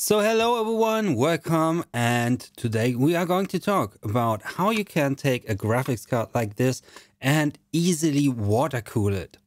So hello everyone, welcome and today we are going to talk about how you can take a graphics card like this and easily water cool it.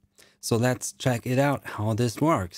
So let's check it out how this works.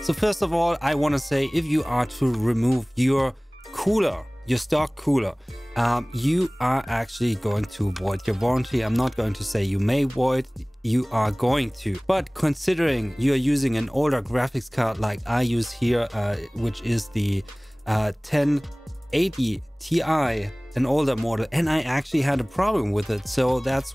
So first of all, I want to say if you are to remove your cooler, your stock cooler, um, you are actually going to void your warranty. I'm not going to say you may void, you are going to. But considering you are using an older graphics card like I use here, uh, which is the uh, 1080 Ti, an older model, and I actually had a problem with it. So that's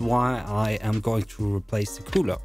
why I am going to replace the cooler.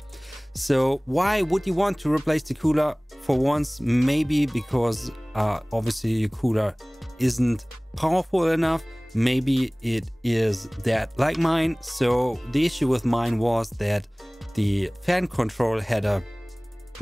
So why would you want to replace the cooler? For once, maybe because uh, obviously your cooler isn't powerful enough maybe it is that like mine so the issue with mine was that the fan control header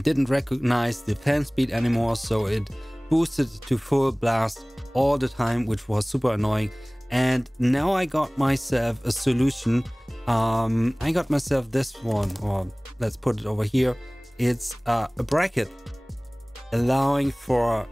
didn't recognize the fan speed anymore, so it boosted to full blast all the time, which was super annoying. And now I got myself a solution. Um, I got myself this one, or let's put it over here. It's uh, a bracket allowing for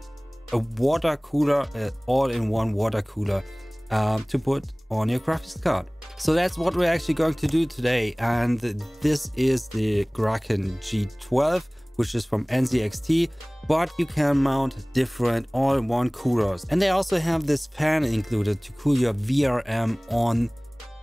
a water cooler, uh, all-in-one water cooler um, to put on your graphics card. So that's what we're actually going to do today. And this is the Kraken G12, which is from NZXT, but you can mount different all-in-one coolers. And they also have this fan included to cool your VRM on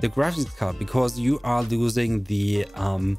the graphics card because you are losing the um,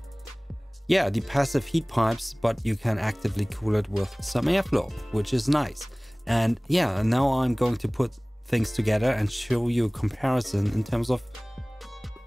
yeah, the passive heat pipes, but you can actively cool it with some airflow, which is nice. And yeah, now I'm going to put things together and show you a comparison in terms of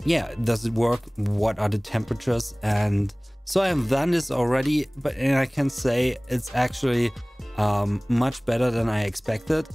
yeah does it work? What are the temperatures? And so i have done this already but and i can say it's actually um, much better than i expected.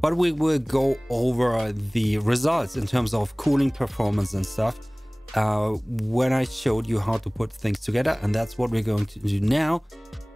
But we will go over the results in terms of cooling performance and stuff uh, when i showed you how to put things together. And that's what we're going to do now.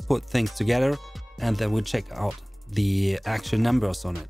Put things together and then we'll check out the actual numbers on it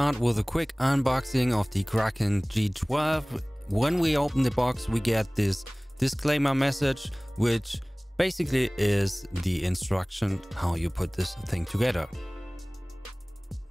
start with a quick unboxing of the Kraken G12. When we open the box, we get this disclaimer message, which basically is the instruction how you put this thing together.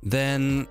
Then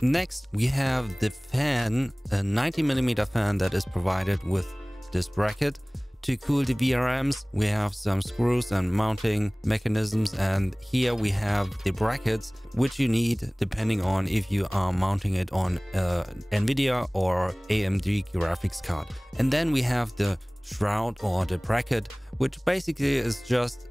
next we have the fan, a 90 millimeter fan that is provided with this bracket. To cool the VRMs, we have some screws and mounting mechanisms and here we have the brackets which you need depending on if you are mounting it on uh, NVIDIA or AMD graphics card. And then we have the shroud or the bracket which basically is just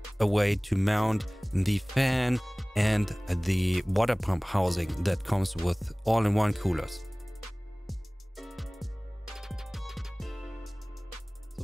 a way to mount the fan and the water pump housing that comes with all-in-one coolers.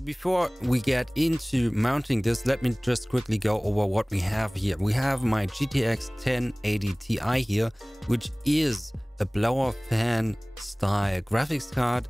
Before we get into mounting this, let me just quickly go over what we have here. We have my GTX 1080 Ti here, which is a blower fan style graphics card,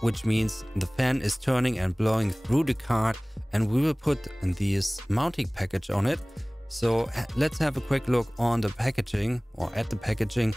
which means the fan is turning and blowing through the card and we will put this mounting package on it. So let's have a quick look on the packaging or at the packaging.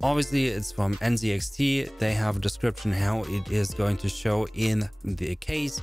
Obviously, it's from NZXT. They have a description how it is going to show in the case.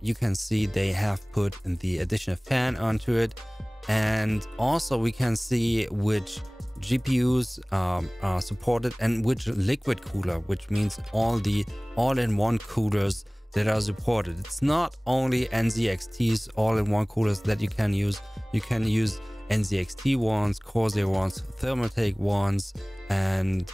You can see they have put the additional fan onto it. And also we can see which GPUs um, are supported and which liquid cooler, which means all the all-in-one coolers that are supported. It's not only NZXT's all-in-one coolers that you can use. You can use NZXT ones, Corsair ones, Thermaltake ones, and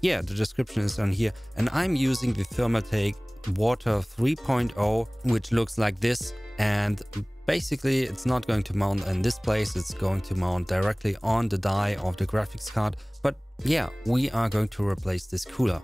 yeah, the description is on here. And I'm using the Thermaltake Water 3.0, which looks like this. And basically it's not going to mount in this place. It's going to mount directly on the die of the graphics card. But yeah, we are going to replace this cooler.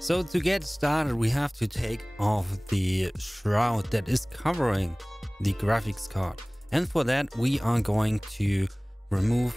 So to get started, we have to take off the shroud that is covering the graphics card. And for that, we are going to remove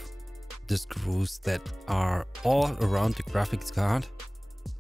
the screws that are all around the graphics card.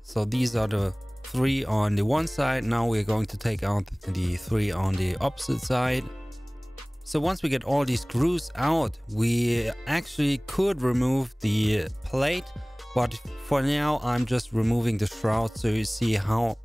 So these are the three on the one side. Now we're going to take out the three on the opposite side. So once we get all these screws out, we actually could remove the plate, But for now, I'm just removing the shroud so you see how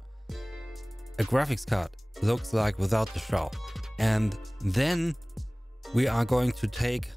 a graphics card looks like without the shroud. And then we are going to take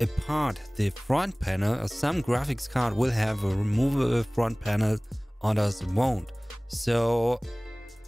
apart the front panel. Uh, some graphics card will have a removable front panel, others won't. So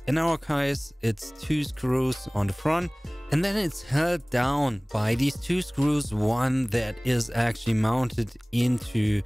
in our case, it's two screws on the front and then it's held down by these two screws, one that is actually mounted into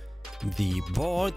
the board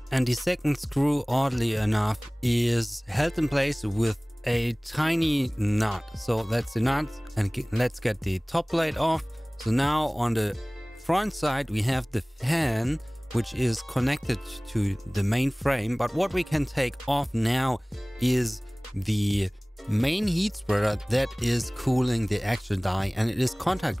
and the second screw, oddly enough, is held in place with a tiny nut. So that's the nut and let's get the top plate off. So now on the front side we have the fan which is connected to the main frame. But what we can take off now is the main heat spreader that is cooling the actual die and it is contact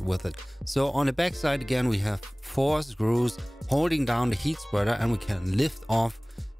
with it. So on the back side again we have four screws holding down the heat spreader and we can lift off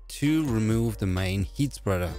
to remove the main heat spreader.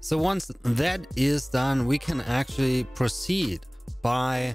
So once that is done, we can actually proceed by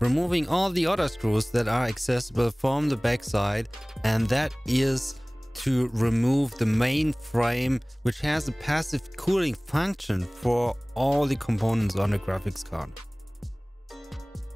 removing all the other screws that are accessible from the backside and that is to remove the main frame which has a passive cooling function for all the components on the graphics card.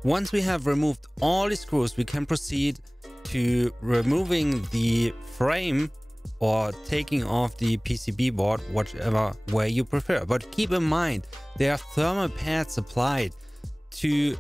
Once we have removed all the screws we can proceed to removing the frame or taking off the PCB board, whichever way you prefer. But keep in mind, there are thermal pads applied to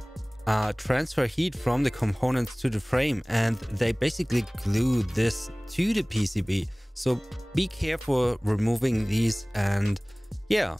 uh, transfer heat from the components to the frame and they basically glue this to the PCB. So be careful removing these and yeah.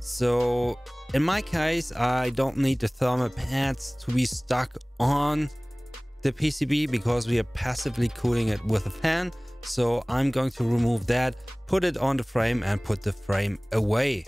So in my case, I don't need the thermal pads to be stuck on the PCB because we are passively cooling it with a fan. So I'm going to remove that, put it on the frame and put the frame away.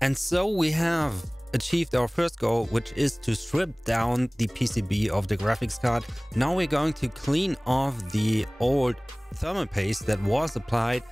And so we have achieved our first goal, which is to strip down the PCB of the graphics card. Now we're going to clean off the old thermal paste that was applied.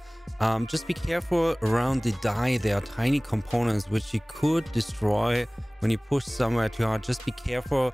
Um, just be careful around the die. There are tiny components which you could destroy when you push somewhere too hard. Just be careful.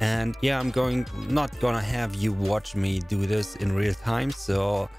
And yeah, I'm going not gonna have you watch me do this in real time. So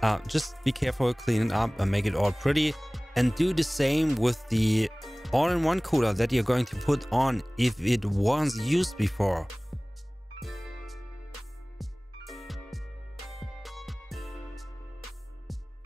uh, just be careful, clean it up and make it all pretty. And do the same with the all-in-one cooler that you're going to put on if it was used before.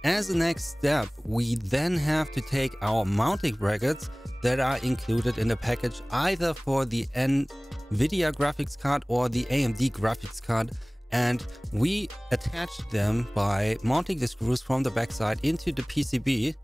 As a next step, we then have to take our mounting brackets that are included in the package either for the NVIDIA graphics card or the AMD graphics card and we attach them by mounting the screws from the backside into the PCB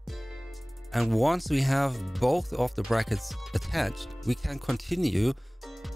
and once we have both of the brackets attached, we can continue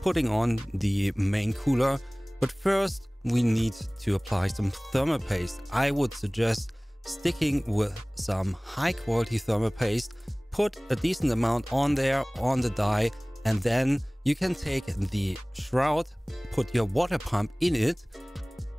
putting on the main cooler. But first, we need to apply some thermal paste. I would suggest sticking with some high quality thermal paste. Put a decent amount on there on the die and then you can take the shroud, put your water pump in it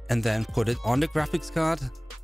and then put it on the graphics card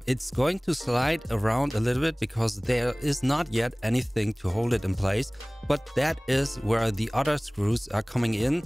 it's going to slide around a little bit because there is not yet anything to hold it in place, but that is where the other screws are coming in.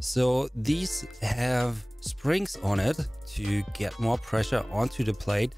So these have springs on it to get more pressure onto the plate.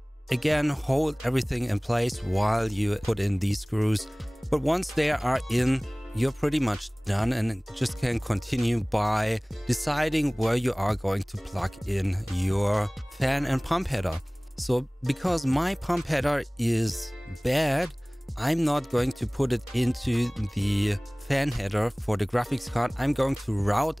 Again, hold everything in place while you put in these screws. But once they are in, you're pretty much done and just can continue by deciding where you are going to plug in your fan and pump header. So because my pump header is bad, I'm not going to put it into the fan header for the graphics card. I'm going to route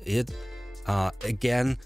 it uh, again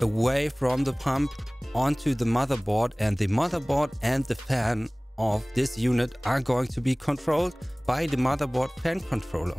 away from the pump onto the motherboard and the motherboard and the fan of this unit are going to be controlled by the motherboard fan controller.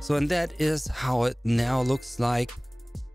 So and that is how it now looks like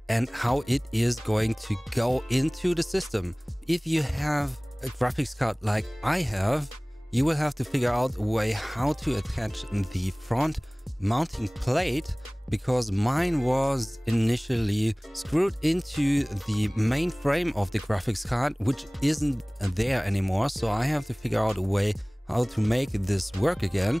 and how it is going to go into the system. If you have a graphics card like I have, you will have to figure out a way how to attach the front mounting plate because mine was initially screwed into the main frame of the graphics card which isn't there anymore so I have to figure out a way how to make this work again.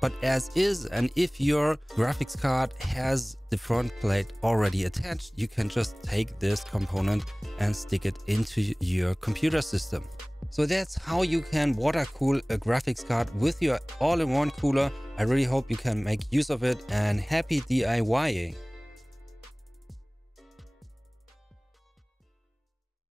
But as is, and if your graphics card has the front plate already attached, you can just take this component and stick it into your computer system. So that's how you can water cool a graphics card with your all-in-one cooler. I really hope you can make use of it and happy DIYing.